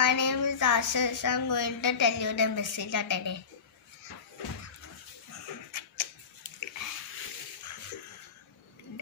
My name is Ashish. I'm going to tell you the message of the day.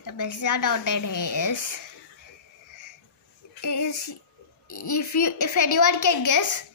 The message of the day is is if you if anyone can guess,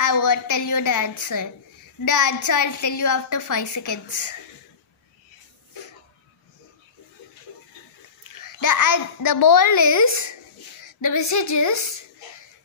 I won't tell you the answer. The answer I'll tell you after five seconds. The the ball is the message is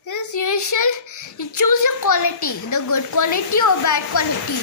is you shall you choose your quality, the good quality or bad quality.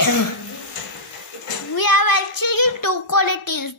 we have actually two qualities,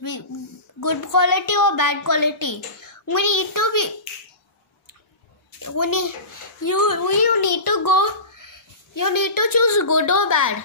good quality or bad quality. We need to be we need you you need to go you need to choose good or bad.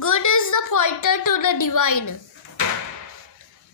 Good is the pointer to the divine.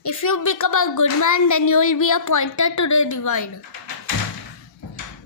If you become a good man, then you will be a pointer to the divine.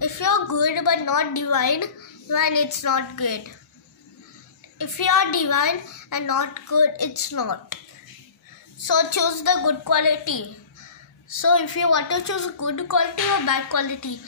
If you're good but not divine, then it's not good. If you are divine and not good, it's not. So choose the good quality. So if you want to choose good quality or bad quality,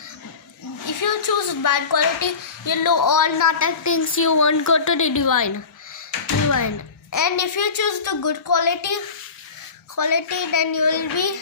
if you choose bad quality, you'll do all natak things you won't go to the divine. Divine. And if you choose the good quality, quality, then you will be,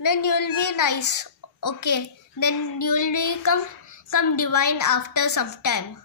then you will be nice. Okay. Then you will become come divine after some time.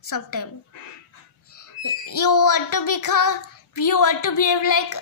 Sometime. You want to become, you want to behave like,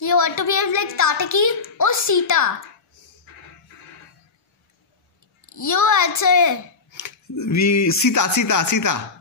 you want to behave like Tataki or Sita. You answer. We Sita, Sita, Sita.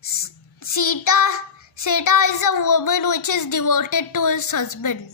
Sita, Sita is a woman which is devoted to his husband.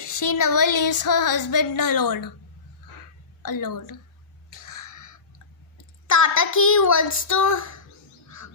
She never leaves her husband alone. Alone. Tataki wants to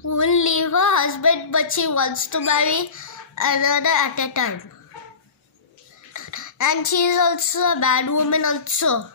will leave her husband, but she wants to marry another at a time. And she is also a bad woman also.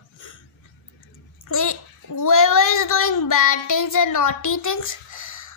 Whoever is doing bad things and naughty things,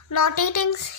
naughty things,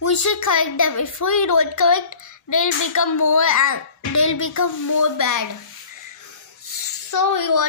we should correct them. If we don't correct, they'll become more and they'll become more bad.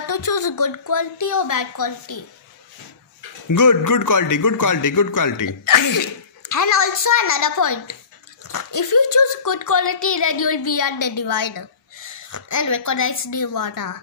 So to choose good quality or bad quality. Good, good quality, good quality, good quality. And also another point. If you choose good quality, then you will be at the and recognize. Nirvana.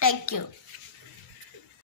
Thank you.